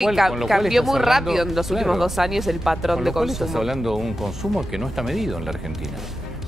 Cual- Ca- con lo cual cambió muy hablando- rápido en los últimos claro. dos años el patrón Con de lo cual estás consumo. hablando de un consumo que no está medido en la Argentina.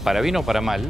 Para bien o para mal,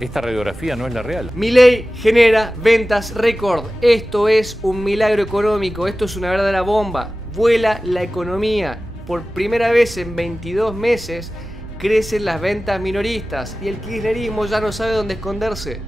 esta radiografía no es la real. Milei genera ventas récord. Esto es un milagro económico. Esto es una verdadera bomba. Vuela la economía. Por primera vez en 22 meses crecen las ventas minoristas y el kirchnerismo ya no sabe dónde esconderse.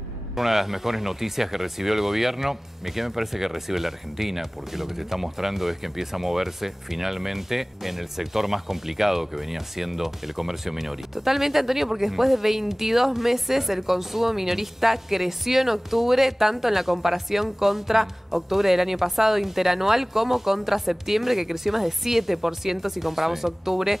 Una de las mejores noticias que recibió el gobierno, que me parece que recibe la Argentina, porque lo que te está mostrando es que empieza a moverse finalmente en el sector más complicado que venía siendo el comercio minorista. Totalmente, Antonio, porque después de 22 meses el consumo minorista creció en octubre, tanto en la comparación contra octubre del año pasado interanual como contra septiembre, que creció más de 7% si comparamos Sí. octubre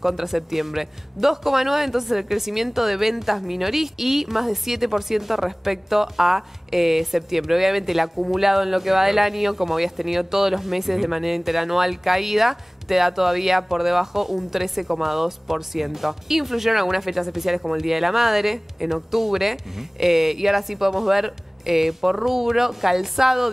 contra septiembre. 2,9 entonces el crecimiento de ventas minoristas y más de 7% respecto a eh, septiembre. Obviamente el acumulado en lo que va del año, como habías tenido todos los meses de manera interanual caída, te da todavía por debajo un 13,2%. Influyeron algunas fechas especiales como el Día de la Madre, en octubre, eh, y ahora sí podemos ver eh, por rubro, calzado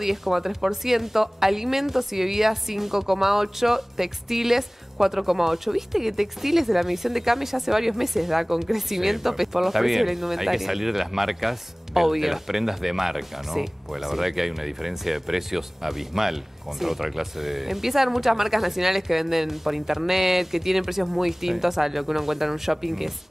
10,3%, alimentos y bebidas 5,8%, textiles 4,8%. ¿Viste que textiles de la medición de CAME ya hace varios meses da con crecimiento Sí, pe- por los precios bien, de la indumentaria? Hay que salir de las marcas, de, las prendas de marca, ¿no? Sí, Porque la sí. verdad es que hay una diferencia de precios abismal contra otra clase de... Empieza a haber muchas marcas nacionales que venden por internet, que tienen precios muy distintos a lo que uno encuentra en un shopping que es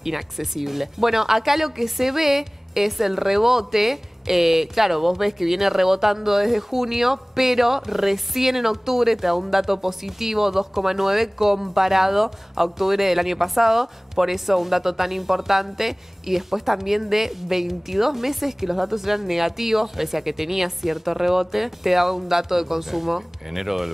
inaccesible. Bueno, acá lo que se ve es el rebote. Eh, claro, vos ves que viene rebotando desde junio, pero recién en octubre te da un dato positivo, 2,9, comparado a octubre del año pasado. Por eso un dato tan importante. Y después también de 22 meses que los datos eran negativos, pese a que tenía cierto rebote, te daba un dato de consumo Enero del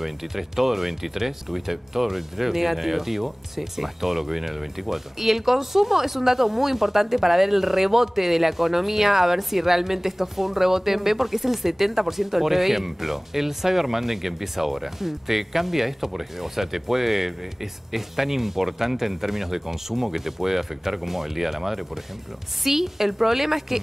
23, todo el 23, tuviste todo el 23 lo que viene Negativo. negativo, Sí, sí. más todo lo que viene del 24. Y el consumo es un dato muy importante para ver el rebote de la economía, a ver si realmente esto fue un rebote en B, porque es el 70% del Por PBI. ejemplo, el Cyber Monday que empieza ahora, Mm. ¿te cambia esto? Por? O sea, ¿te puede, es, es tan importante en términos de consumo que te puede afectar como el Día de la Madre, por ejemplo? Sí, el problema es que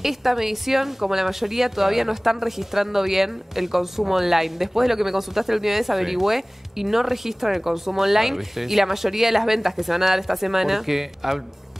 esta medición, como la mayoría, todavía no están registrando bien el consumo online. Después de lo que me consultaste la última vez, averigüé y no registran el consumo online. Y la mayoría de las ventas que se van a dar esta semana. Porque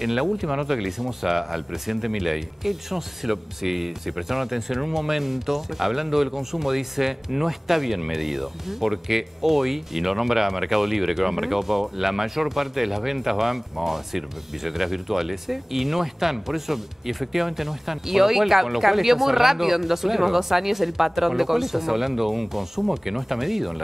en la última nota que le hicimos a- al presidente Milei, yo no sé si, lo- si- si prestaron atención, en un momento, hablando del consumo, dice, no está bien medido, porque hoy, y lo nombra Mercado Libre, creo que Mercado Pago, la mayor parte de las ventas van, vamos a decir, billeteras virtuales, Sí. y no están, por eso, y efectivamente no están. Y Con hoy cual- ca- con lo cual cambió estás muy hablando- rápido en los últimos claro. dos años el patrón Con de lo cual estás consumo. hablando de un consumo que no está medido en la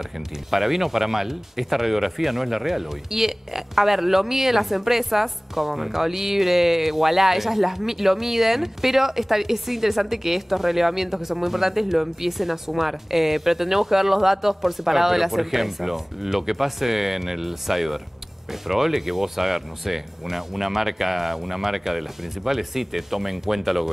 Argentina. Para bien o para mal, esta radiografía no es la real hoy. Y, eh, a ver, lo miden las empresas, como Mm. Mercado Libre, Wallah, Sí. ellas las, lo miden, pero está, es interesante que estos relevamientos que son muy importantes lo empiecen a sumar. Eh, pero tendremos que ver los datos por separado Claro, de las por empresas. ejemplo, lo que pase en el cyber. Es probable que vos hagas, no sé, una, una marca, una marca de las principales, sí te tome en cuenta lo que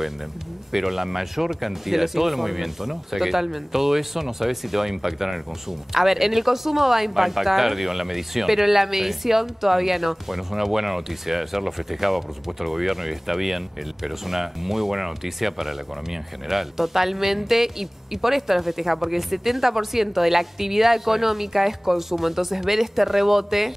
venden. Pero la mayor cantidad, De todo el movimiento, ¿no? O sea que Totalmente. todo eso no sabes si te va a impactar en el consumo. A ver, en el consumo va a Va a impactar, impactar, digo, en la medición. pero en la Sí. medición todavía no. Bueno, es una buena noticia. Ayer lo festejaba, por supuesto, el gobierno y está bien, pero es una muy buena noticia para la economía en general. Totalmente, y, y por esto lo festeja, porque el 70% de la actividad económica es consumo, entonces ver este rebote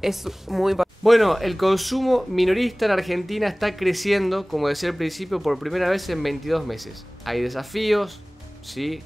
es muy. Bueno, el consumo minorista en Argentina está creciendo, como decía al principio, por primera vez en 22 meses. Hay desafíos, sí,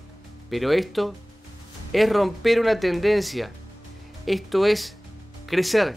pero esto es romper una tendencia. Esto es crecer.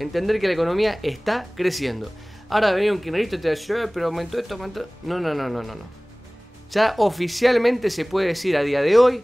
Entender que la economía está creciendo. Ahora venir un kirchnerista y te va a decir, "Eh, pero aumentó esto, aumentó. No, no, no, no, no, no. Ya oficialmente se puede decir a día de hoy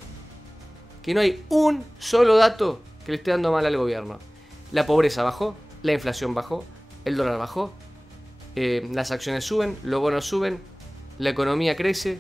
que no hay un solo dato que le esté dando mal al gobierno. La pobreza bajó, la inflación bajó, el dólar bajó, eh, las acciones suben, los bonos suben, la economía crece,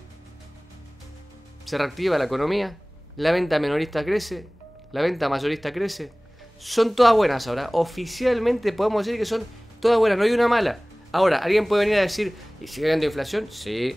se reactiva la economía, la venta minorista crece, la venta mayorista crece. Son todas buenas ahora. Oficialmente podemos decir que son todas buenas, no hay una mala. Ahora, alguien puede venir a decir, ¿y sigue habiendo inflación? Sí.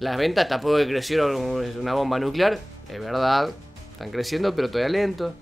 Las ventas tampoco crecieron una bomba nuclear, es verdad, están creciendo, pero todavía lento.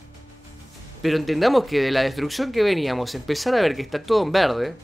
Pero entendamos que de la destrucción que veníamos, empezar a ver que está todo en verde,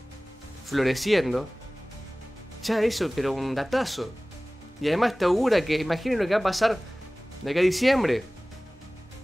floreciendo, ya eso, pero un datazo. Y además te augura que, imaginen lo que va a pasar de acá a diciembre.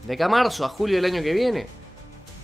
De acá a marzo, a julio del año que viene.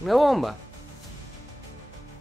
Una bomba.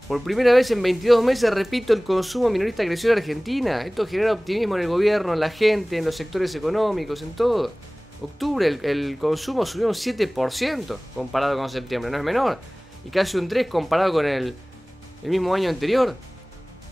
Por primera vez en 22 meses, repito, el consumo minorista creció en Argentina. Esto genera optimismo en el gobierno, en la gente, en los sectores económicos, en todo. Octubre el, consumo subió un 7% comparado con septiembre, no es menor. Y casi un 3% comparado con el, el mismo año anterior.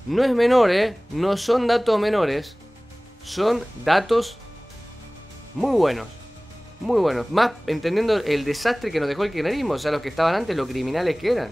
No es menor, ¿eh? No son datos menores. Son datos muy buenos. Muy buenos. Más entendiendo el desastre que nos dejó el kirchnerismo. O sea, los que estaban antes, los criminales que eran.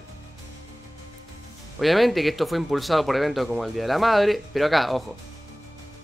Obviamente que esto fue impulsado por eventos como el Día de la Madre, pero acá, ojo,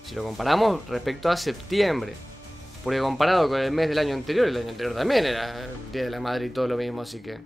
si lo comparamos respecto a septiembre, porque comparado con el mes del año anterior, el año anterior también era el Día de la Madre y todo lo mismo, así que...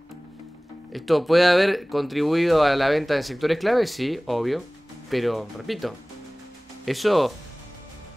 ¿Esto puede haber contribuido a la venta en sectores clave? Sí, obvio, pero repito, eso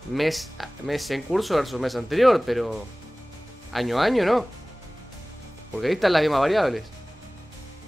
mes, mes en curso versus mes anterior, pero año a año no, porque ahí están las mismas variables.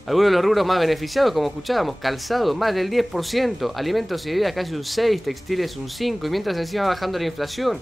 Algunos de los rubros más beneficiados, como escuchábamos, calzado más del 10%, alimentos y bebidas casi un 6%, textiles un 5%, y mientras encima bajando la inflación.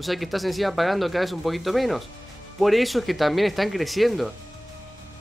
O sea que estás encima pagando cada vez un poquito menos. Por eso es que también están creciendo.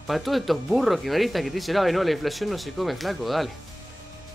Para todos estos burros kirchneristas que te dicen, no, no, la inflación no se come, flaco, dale.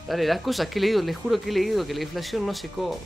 Dale, las cosas que he leído, les juro que he leído que la inflación no se come.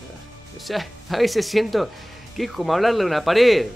O sea, a veces siento que es como hablarle a una pared.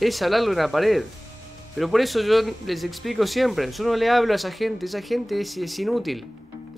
Es hablarle a una pared. Pero por eso yo les explico siempre, yo no le hablo a esa gente, esa gente es, inútil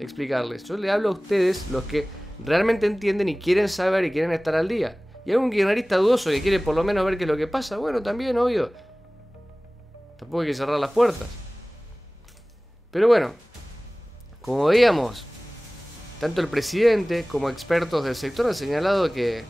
explicarles. Yo le hablo a ustedes, los que realmente entienden y quieren saber y quieren estar al día. Y algún kirchnerista dudoso que quiere por lo menos ver qué es lo que pasa, bueno, también, obvio. Tampoco hay que cerrar las puertas. Pero bueno, como veíamos, tanto el presidente como expertos del sector han señalado que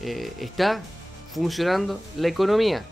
eh, está funcionando la economía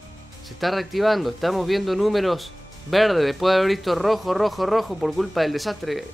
se está reactivando. Estamos viendo números verdes después de haber visto rojo, rojo, rojo por culpa del desastre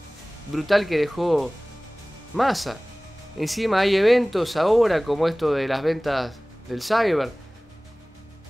brutal que dejó Massa. Encima hay eventos ahora como esto de las ventas del cyber.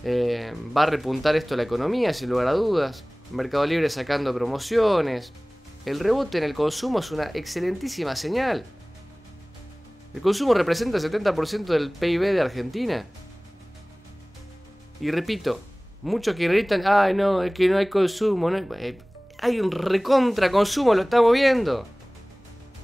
Eh, va a repuntar esto la economía, sin lugar a dudas. Mercado Libre sacando promociones. El rebote en el consumo es una excelentísima señal. El consumo representa el 70% del PIB de Argentina. Y repito, Muchos que gritan, ay no, es que no hay consumo. Eh, hay un recontra consumo, lo estamos viendo.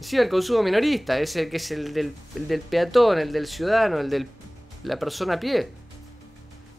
Sí, el consumo minorista, es el que es el del, peatón, el del ciudadano, el de la persona a pie.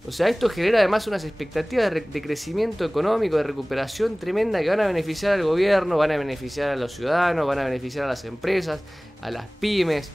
O sea, esto genera además unas expectativas de, de, crecimiento económico, de recuperación tremenda que van a beneficiar al gobierno, van a beneficiar a los ciudadanos, van a beneficiar a las empresas, a las pymes.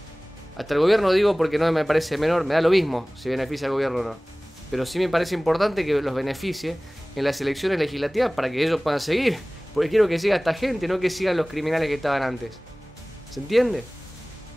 Hasta el gobierno digo porque no me parece menor, me da lo mismo si beneficia al gobierno o no pero sí me parece importante que los beneficie en las elecciones legislativas para que ellos puedan seguir. Porque quiero que siga esta gente, no que sigan los criminales que estaban antes. ¿Se entiende?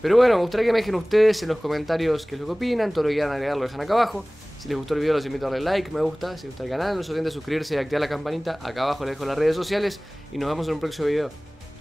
Pero bueno, me gustaría que me dejen ustedes en los comentarios qué es lo que opinan, todo lo que quieran agregar lo dejan acá abajo. Si les gustó el video los invito a darle like, me gusta, si les gusta el canal no se olviden de suscribirse y activar la campanita, acá abajo les dejo las redes sociales y nos vemos en un próximo video.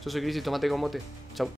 Yo soy Cris y tomate con mote. Chau.